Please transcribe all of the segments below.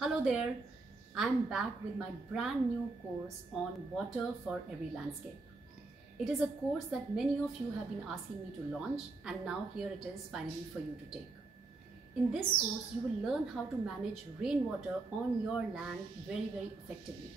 Hello there, I'm back with my brand new course on water for every landscape. It is a course that many of you have been asking me to launch and now here it is finally for you to take. In this course, you will learn how to manage rainwater on your land very, very effectively.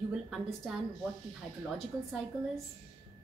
You will understand what the hydrological cycle is,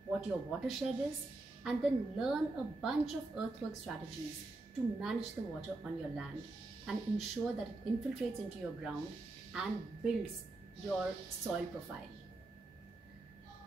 what your watershed is, and then learn a bunch of earthwork strategies to manage the water on your land and ensure that it infiltrates into your ground and builds your soil profile.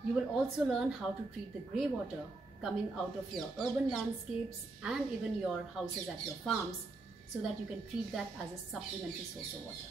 You will also learn how to treat the grey water coming out of your urban landscapes and even your houses at your farms so that you can treat that as a supplementary source of water.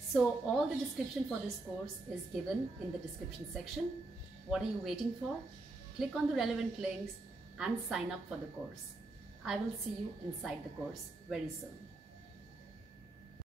So all the description for this course is given in the description section. What are you waiting for? Click on the relevant links and sign up for the course. I will see you inside the course very soon.